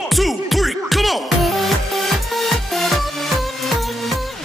One, two, three, come on!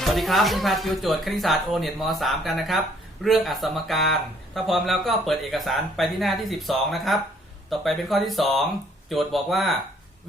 สวัสดีครับมีพาติวโจทย์คณิตศาสตร์โอเน็ตม 3 กันนะครับ เรื่องอัสมการ ถ้าพร้อมแล้วก็เปิดเอกสารไปที่หน้าที่ 12 นะครับ ต่อไปเป็นข้อที่ 2 โจทย์บอกว่า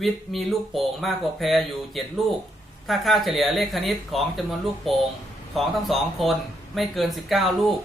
วิทย์มีลูกโป่งมากกว่าแพรอยู่ 7 ลูก ถ้าค่าเฉลี่ยเลขคณิตของจำนวนลูกโป่งของทั้งสองคนไม่เกิน 19 ลูก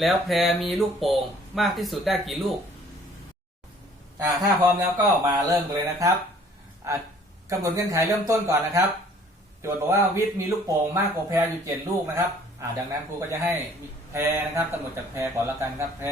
แล้วแพรมีลูกโป่งมากที่สุดได้กี่ลูกอ่าถ้าพร้อมแล้วก็มาเริ่มกันเลยนะครับ กำหนดเงื่อนไขเริ่มต้นก่อนนะครับ โจทย์บอกว่าวิทย์มีลูกโป่งมากกว่าแพรอยู่เจ็ดลูกนะครับดังนั้นครูก็จะให้แพรนะครับกำหนดจากแพรก่อนละกันครับ แพร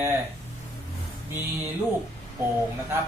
มีลูกโป่งนะครับ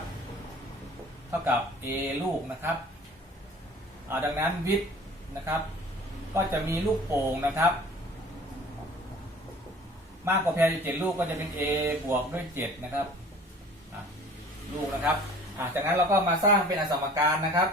เท่ากับ a ลูกนะครับดังนั้นวิทย์นะครับ ก็จะมีลูกโป่งนะครับ มากกว่าแพรอยู่เจ็ดลูกก็จะเป็น a บวกด้วยเจ็ดนะครับลูกนะครับ จากนั้นเราก็มาสร้างเป็นอสมการนะครับ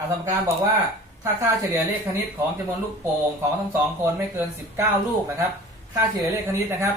อสมการบอกว่าถ้าค่าเฉลี่ยเลขคณิตของจำนวนลูกโป่งของทั้งสองคนไม่เกิน 19 ลูกนะครับ ค่าเฉลี่ยเลขคณิตนะครับ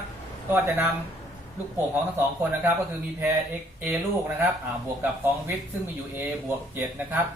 ก็จะนำลูกโป่งของทั้งสองคนนะครับ ก็คือมีแพร x a ลูกนะครับบวกกับของวิทย์ซึ่งมีอยู่ a บวก7นะครับ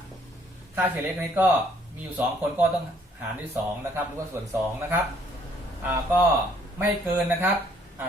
ค่าเฉลี่ยเลขคณิตก็มีอยู่ 2 คนก็ต้องหารด้วย2นะครับหรือว่าส่วน2นะครับก็ไม่เกินนะครับ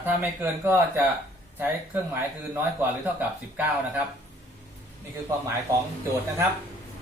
ถ้าไม่เกินก็จะใช้เครื่องหมายคือน้อยกว่าหรือเท่ากับ 19 นะครับ นี่คือความหมายของโจทย์นะครับ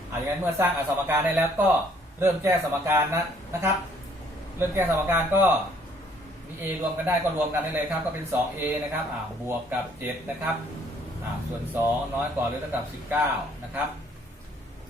อาอย่างนั้นเมื่อสร้างอสมการได้แล้วก็เริ่มแก้สมการนะนะครับ เริ่มแก้สมการก็มี a รวมกันได้ก็รวมกันได้เลยครับ ก็เป็น 2a นะครับอ่าบวกกับ 7 นะครับอ่าส่วน 2 น้อยกว่าหรือเท่ากับ 19 นะครับ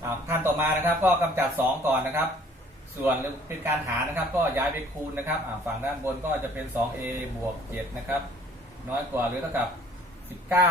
อ่าขั้นต่อมานะครับก็กำจัด 2 ก่อนนะครับ ส่วนเป็นการหารนะครับ ก็ย้ายไปคูณนะครับอ่าฝั่งด้านบนก็จะเป็น 2a บวก 7 นะครับ น้อยกว่าหรือเท่ากับ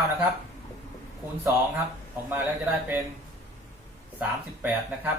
19 นะครับ คูณ 2 ครับ ออกมาแล้วจะได้เป็น 38 นะครับ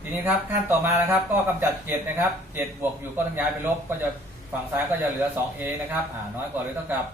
ทีนี้ครับขั้นต่อมานะครับก็กำจัด 7 นะครับ 7 บวกอยู่ก็ต้องย้ายไปลบก็จะฝั่งซ้ายก็จะเหลือ 2a นะครับอ่าน้อยกว่าหรือเท่ากับ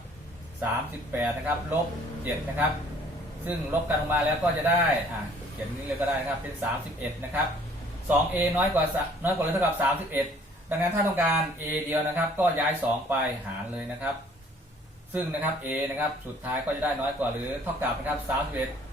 38 นะครับลบ 7 นะครับ ซึ่งลบกันออกมาแล้วก็จะได้อ่าเขียนนี้เลยก็ได้นะครับเป็น 31 นะครับ 2a น้อยกว่าน้อยกว่าหรือเท่ากับ 31 ดังนั้นถ้าต้องการ a เดียวนะครับ ก็ย้าย 2 ไปหารเลยนะครับ ซึ่งนะครับ a นะครับสุดท้ายก็จะได้น้อยกว่าหรือเท่ากับนะครับ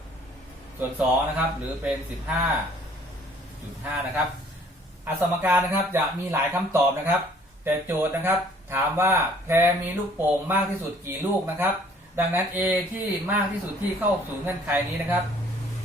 31ส่วน2นะครับหรือเป็น 15.5 นะครับอสมการนะครับจะมีหลายคำตอบนะครับ แต่โจทย์นะครับถามว่าแพรมีลูกโป่งมากที่สุดกี่ลูกนะครับ ดังนั้น a ที่มากที่สุดที่เข้าสู่เงื่อนไขนี้นะครับ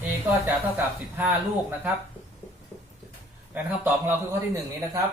a ก็จะเท่ากับ 15 ลูกนะครับดังนั้นคำตอบของเราคือข้อที่หนึ่งนี้นะครับ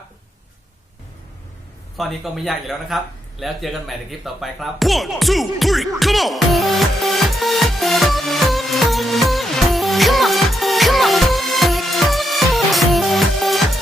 ข้อนี้ก็ไม่ยากอยู่แล้วนะครับ แล้วเจอกันใหม่ในคลิปต่อไปครับ One, two, three, come on!